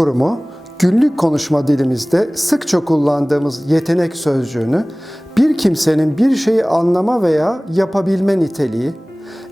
Kurumu günlük konuşma dilimizde sıkça kullandığımız yetenek sözcüğünü bir kimsenin bir şeyi anlama veya yapabilme niteliği,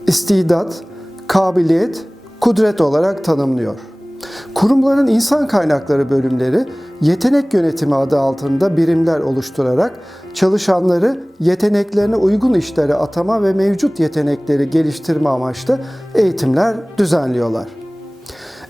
istidat, kabiliyet, kudret olarak tanımlıyor. Kurumların insan kaynakları bölümleri yetenek yönetimi adı altında birimler oluşturarak çalışanları yeteneklerine uygun işlere atama ve mevcut yetenekleri geliştirme amaçlı eğitimler düzenliyorlar.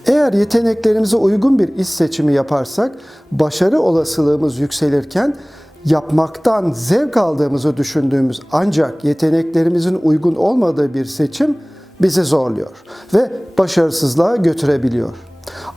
Eğer yeteneklerimize uygun bir iş seçimi yaparsak başarı olasılığımız yükselirken yapmaktan zevk aldığımızı düşündüğümüz ancak yeteneklerimizin uygun olmadığı bir seçim bizi zorluyor ve başarısızlığa götürebiliyor.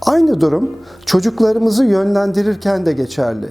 Aynı durum çocuklarımızı yönlendirirken de geçerli.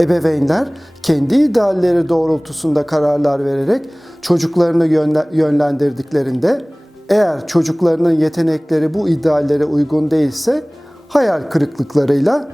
Ebeveynler kendi idealleri doğrultusunda kararlar vererek çocuklarını yönlendirdiklerinde eğer çocuklarının yetenekleri bu ideallere uygun değilse hayal kırıklıklarıyla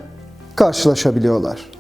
karşılaşabiliyorlar.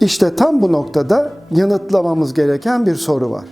İşte tam bu noktada yanıtlamamız gereken bir soru var.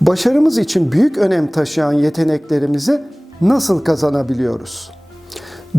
Başarımız için büyük önem taşıyan yeteneklerimizi nasıl kazanabiliyoruz?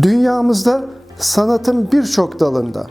Dünyamızda sanatın birçok dalında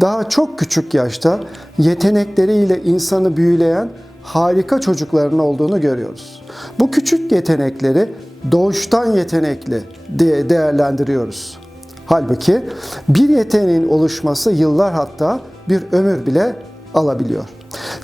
daha çok küçük yaşta yetenekleriyle insanı büyüleyen harika çocukların olduğunu görüyoruz. Bu küçük yetenekleri doğuştan yetenekli diye değerlendiriyoruz. Halbuki bir yeteneğin oluşması yıllar hatta bir ömür bile alabiliyor.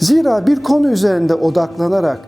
Zira bir konu üzerinde odaklanarak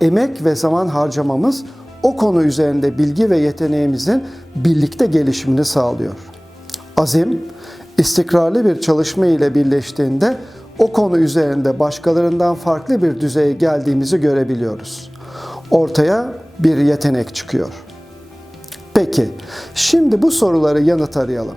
emek ve zaman harcamamız o konu üzerinde bilgi ve yeteneğimizin birlikte gelişimini sağlıyor. Azim, istikrarlı bir çalışma ile birleştiğinde o konu üzerinde başkalarından farklı bir düzeye geldiğimizi görebiliyoruz. Ortaya bir yetenek çıkıyor. Peki, şimdi bu soruları yanıt arayalım.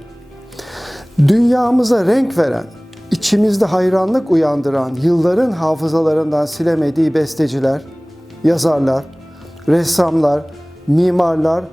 Dünyamıza renk veren, içimizde hayranlık uyandıran, yılların hafızalarından silemediği besteciler, yazarlar, ressamlar, mimarlar,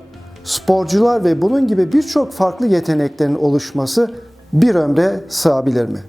sporcular ve bunun gibi birçok farklı yeteneklerin oluşması bir ömre sığabilir mi?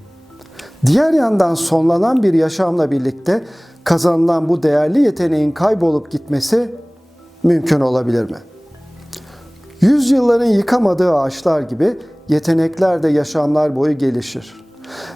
Diğer yandan sonlanan bir yaşamla birlikte kazanılan bu değerli yeteneğin kaybolup gitmesi mümkün olabilir mi? Yüzyılların yıkamadığı ağaçlar gibi yetenekler de yaşamlar boyu gelişir.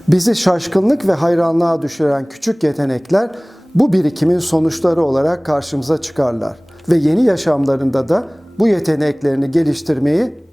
Bizi şaşkınlık ve hayranlığa düşüren küçük yetenekler bu birikimin sonuçları olarak karşımıza çıkarlar ve yeni yaşamlarında da bu yeteneklerini geliştirmeyi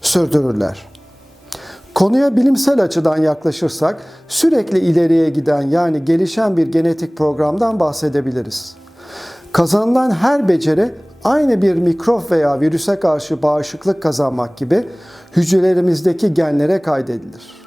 sürdürürler. Konuya bilimsel açıdan yaklaşırsak sürekli ileriye giden yani gelişen bir genetik programdan bahsedebiliriz. Kazanılan her beceri aynı bir mikrop veya virüse karşı bağışıklık kazanmak gibi hücrelerimizdeki genlere kaydedilir.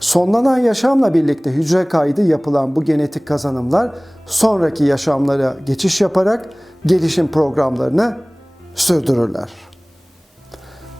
Sonlanan yaşamla birlikte hücre kaydı yapılan bu genetik kazanımlar sonraki yaşamlara geçiş yaparak gelişim programlarını sürdürürler.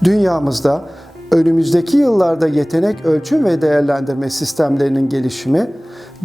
Dünyamızda önümüzdeki yıllarda yetenek ölçüm ve değerlendirme sistemlerinin gelişimi,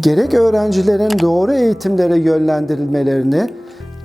gerek öğrencilerin doğru eğitimlere yönlendirilmelerini,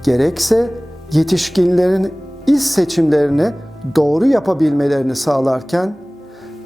gerekse yetişkinlerin iş seçimlerini doğru yapabilmelerini sağlarken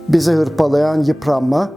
bizi hırpalayan yıpranma,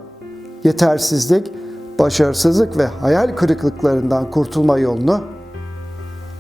yetersizlik, başarısızlık ve hayal kırıklıklarından kurtulma yolunu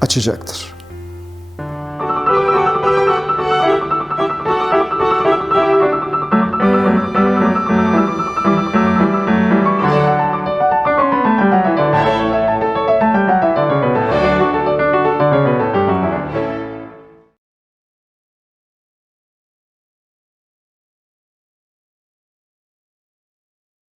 açacaktır.